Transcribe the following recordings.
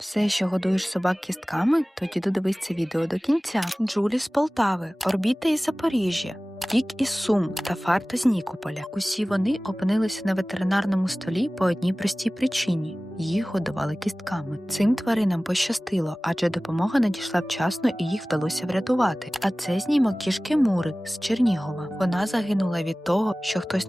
Все, що годуєш собак кістками, тоді додивись це відео до кінця. Джулі з Полтави, Орбіта із Запоріжжя. Дік із Сум та Фарта з Нікополя. Усі вони опинилися на ветеринарному столі по одній простій причині їх годували кістками. Цим тваринам пощастило, адже допомога надійшла вчасно і їх вдалося врятувати. А це знімок кішки Мури з Чернігова. Вона загинула від того, що хтось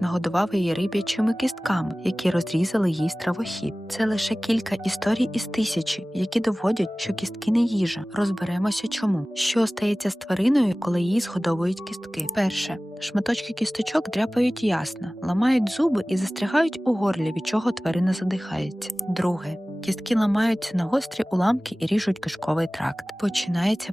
нагодував її риб'ячими кістками, які розрізали їй стравохід. Це лише кілька історій із тисячі, які доводять, що кістки не їжа. Розберемося, чому що стається з твариною, коли їй згодовують кістки. Перше шматочки кісточок дряпають ясно, ламають зуби і застрягають у горлі, від чого тварина задихається. Друге. Кістки ламаються на гострі уламки і ріжуть кишковий тракт. Починається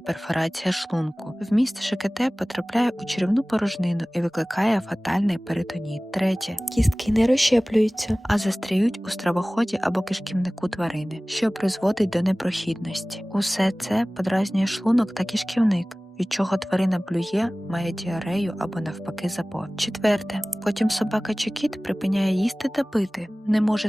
перфорація шлунку. Вміст ШКТ потрапляє у черевну порожнину і викликає фатальний перитоніт. Третє. Кістки не розщеплюються, а застряють у стравоході або кишківнику тварини, що призводить до непрохідності. Усе це подразнює шлунок та кишківник від чого тварина блює, має діарею або навпаки запор. Четверте, потім собака чи кіт припиняє їсти та пити, не може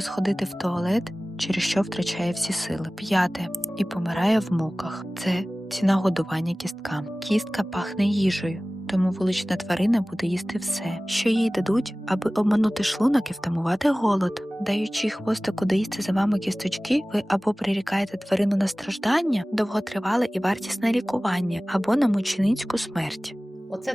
сходити в туалет, через що втрачає всі сили. П'яте і помирає в муках. Це ціна годування кісткам. Кістка пахне їжею. Тому вулична тварина буде їсти все, що їй дадуть, аби обманути шлунок і втамувати голод. Даючи хвостику доїсти за вами кісточки, ви або прирікаєте тварину на страждання, довготривале і вартісне лікування, або на мученицьку смерть. Оце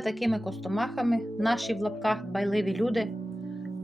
такими костомахами наші в лапках байливі люди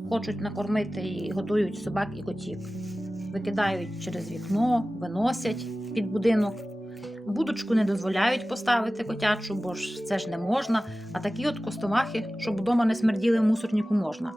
хочуть накормити і годують собак і котів. Викидають через вікно, виносять під будинок. Будочку не дозволяють поставити котячу, бо ж це ж не можна. А такі от костомахи, щоб вдома не смерділи в мусорнику, можна.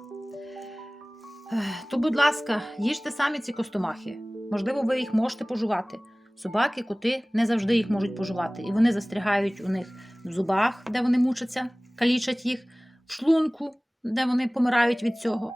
То, будь ласка, їжте самі ці костомахи. Можливо, ви їх можете пожувати. Собаки, коти не завжди їх можуть пожувати, і вони застрягають у них в зубах, де вони мучаться, калічать їх, в шлунку, де вони помирають від цього.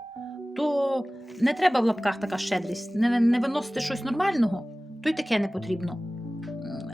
То не треба в лапках така щедрість. Не, не виносите щось нормального, то й таке не потрібно.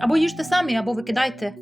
Або їжте самі, або викидайте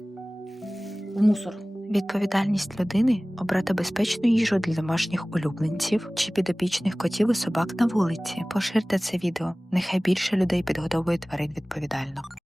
в мусор. Відповідальність людини обрати безпечну їжу для домашніх улюбленців чи підопічних котів і собак на вулиці. Поширте це відео. Нехай більше людей підгодовує тварин відповідально.